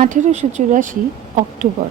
আঠেরোশো চুরাশি অক্টোবর,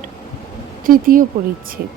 তৃতীয় পরিচ্ছেদ।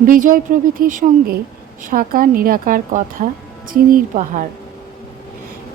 বিজয় প্রভৃতির সঙ্গে সাকার নিরাকার কথা, চিনির পাহাড়।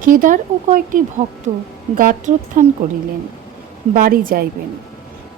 কেদার ও কয়েকটি ভক্ত গাত্রোত্থান করিলেন, বাড়ি যাইবেন।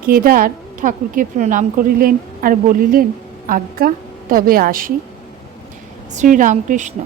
কেদার ঠাকুরকে প্রণাম করিলেন আর বলিলেন, আজ্ঞা, তবে আসি। শ্রীরামকৃষ্ণ,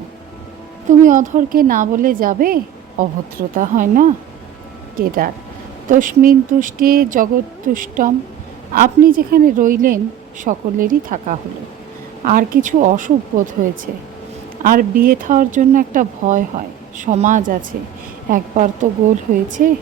তুমি অধরকে না বলে যাবে? অভদ্রতা হয় না? কেদার তস্মিন তুষ্টে জগৎ তুষ্টম আপনি যেখানে রইলেন, সকলেরই থাকা হলো। আর কিছু অসুখ বোধ হয়েছে। আর বিয়ে থাওয়ার জন্য একটা ভয় হয়। সমাজ আছে। একবার তো গোল হয়েছে।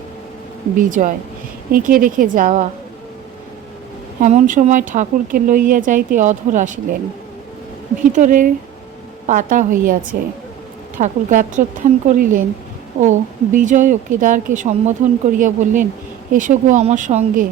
বিজয়, এঁকে রেখে যাওয়া। এমন সময় ঠাকুরকে লইয়া যাইতে অধর আসিলেন। ভিতরে পাতা হইয়াছে। ঠাকুর গাত্রোত্থান করিলেন। ও বিজয় ও কেদারকে সম্বোধন করিয়া বললেন, এসো গো আমার সঙ্গে।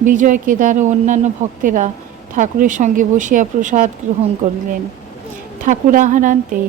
বিজয়, কেদার ও অন্যান্য ভক্তেরা ঠাকুরের সঙ্গে বসিয়া প্রসাদ গ্রহণ করিলেন। ঠাকুর আহারান্তে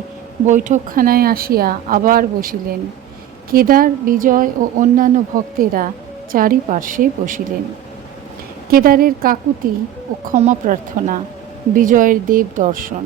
বৈঠকখানায় আসিয়া আবার বসিলেন। কেদার, বিজয় ও অন্যান্য ভক্তেরা চারিপার্শ্বে বসিলেন। কেদারের কাকুতি ও ক্ষমা প্রার্থনা, বিজয়ের দেব দর্শন।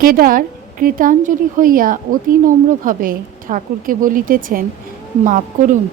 কেদার কৃতাঞ্জলি হইয়া অতি নম্রভাবে ঠাকুরকে বলিতেছেন, মাপ করুন,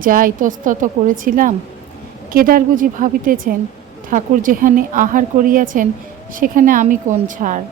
যা ইতস্তত করেছিলাম। কেদার বুঝি ভাবিতেছেন, ঠাকুর যেখানে আহার করিয়াছেন, সেখানে আমি কোন ছাড়?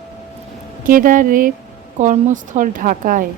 কেদারের কর্মস্থল ঢাকায়,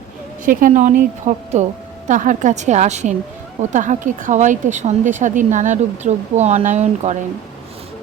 সেখানে অনেক ভক্ত তাহার কাছে আসেন ও তাহাকে খাওয়াইতে সন্দেশাদি নানারূপ দ্রব্য অনায়ন করেন।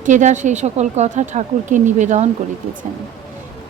কেদার সেই সকল কথা ঠাকুরকে নিবেদন করিতেছেন।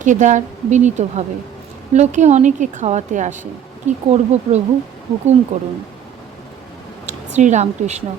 কেদার বিনীতভাবে, লোকে অনেকে খাওয়াতে আসে কি করব প্রভু? হুকুম করুন। শ্রীরামকৃষ্ণ,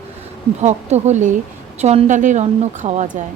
ভক্ত হলে চণ্ডালের অন্ন খাওয়া যায়।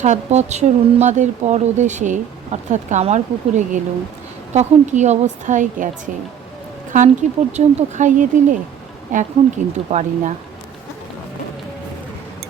সাত বৎসর উন্মাদের পর ওদেশে, অর্থাৎ কামার পুকুরে গেলুম। তখন কি অবস্থায় গেছে? খানকি পর্যন্ত খাইয়ে দিলে? এখন কিন্তু পারি না।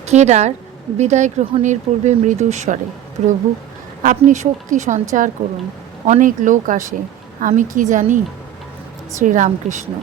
কেদার বিদায় গ্রহণের পূর্বে মৃদুস্বরে প্রভু, আপনি শক্তি সঞ্চার করুন। অনেক লোক আসে। আমি কি জানি শ্রীরামকৃষ্ণ।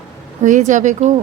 হয়ে যাবে গো,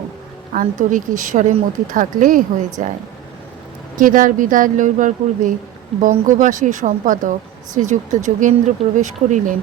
আন্তরিক ঈশ্বরে মতি থাকলে হয়ে যায়। কেদার বিদায় লইবার পূর্বে বঙ্গবাসীর সম্পাদক শ্রীযুক্ত যোগেন্দ্র প্রবেশ করিলেন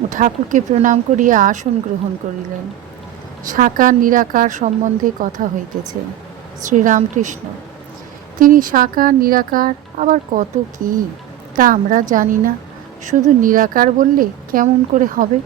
ও ঠাকুরকে প্রণাম করিয়া আসন গ্রহণ করিলেন। সাকার নিরাকার সম্বন্ধে কথা হইতেছে। শ্রীরামকৃষ্ণ, তিনি সাকার নিরাকার, আবার কত কি? তা আমরা জানি না। শুধু নিরাকার বললে কেমন করে হবে?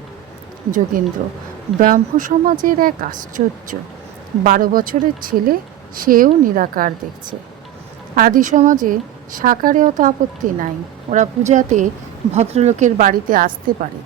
যোগেন্দ্র ব্রাহ্ম সমাজের এক আশ্চর্য। বারো বছরের ছেলে, সেও নিরাকার দেখছে। আদি সমাজে সাকারে অত আপত্তি নাই। ওরা পূজাতে ভদ্রলোকের বাড়িতে আসতে পারে।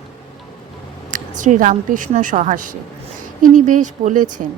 শ্রী রামকৃষ্ণ সহাস্যে। ইনি বেশ বলেছেন,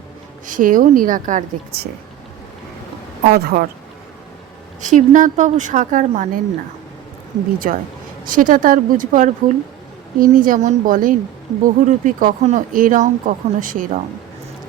সেও নিরাকার দেখছে। অধর। শিবনাথবাবু সাকার মানেন না। বিজয়। সেটা তার বুঝবার ভুল। ইনি যেমন বলেন, বহুরূপী কখনো এ রং, কখনো সে রং।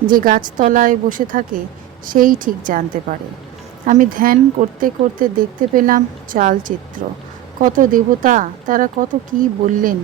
যে গাছতলায় বসে থাকে, সেই ঠিক জানতে পারে। আমি ধ্যান করতে করতে দেখতে পেলাম চালচিত্র। কত দেবতা, তারা কত কি বললেন।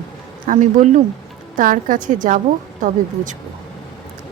আমি বললুম, তার কাছে যাব, তবে বুঝব।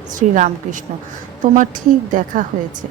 শ্রীরামকৃষ্ণ, তোমার ঠিক দেখা হয়েছে,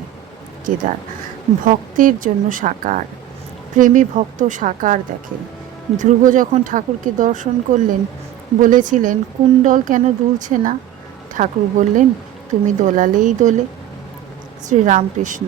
কেদার। ভক্তের জন্য সাকার। প্রেমী ভক্ত সাকার দেখেন ধ্রুব যখন ঠাকুরকে দর্শন করলেন, বলেছিলেন, কুণ্ডল কেন দুলছে না? ঠাকুর বললেন, তুমি দোলালেই দোলে। শ্রীরামকৃষ্ণ,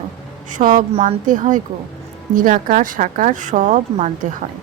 সব মানতে হয় গো, নিরাকার, সাকার সব মানতে হয়।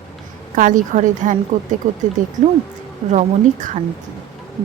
কালী ঘরে ধ্যান করতে করতে দেখলুম, রমণী খানকি।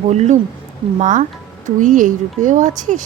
বললুম, মা, তুই এই রূপেও আছিস?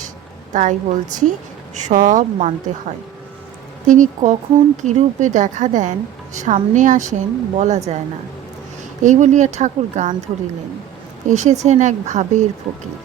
তাই বলছি, সব মানতে হয়। তিনি কখন কীরূপে দেখা দেন, সামনে আসেন বলা যায় না। এই বলিয়া ঠাকুর গান ধরিলেন, এসেছেন এক ভাবের ফকির।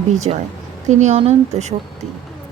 বিজয়, তিনি অনন্ত শক্তি,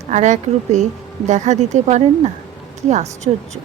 আর এক রূপে দেখা দিতে পারেন না? কি আশ্চর্য!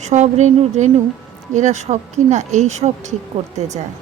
সব রেণু রেণু, এরা সব কি না এই সব ঠিক করতে যায়?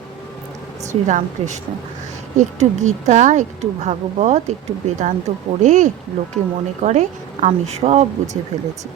শ্রীরামকৃষ্ণ, একটু গীতা, একটু ভাগবত, একটু বেদান্ত পড়ে লোকে মনে করে, আমি সব বুঝে ফেলেছি।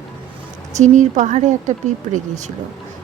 চিনির পাহাড়ে একটা পিঁপড়ে গিয়েছিল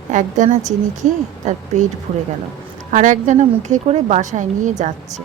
একদানা চিনি খেয়ে তার পেট ভরে গেল আর একদানা মুখে করে বাসায় নিয়ে যাচ্ছে।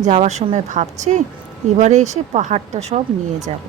যাওয়ার সময় ভাবছে এবারে এসে পাহাড়টা সব নিয়ে যাব।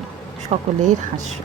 সকলের হাস্য।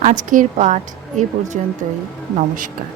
আজকের পাঠ এ পর্যন্তই। নমস্কার।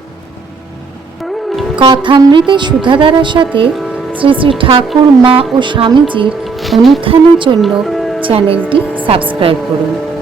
কথামৃতের সুধাধারার সাথে শ্রী শ্রী ঠাকুর, মা ও স্বামীজির অনুত্থানের জন্য চ্যানেলটি সাবস্ক্রাইব করুন।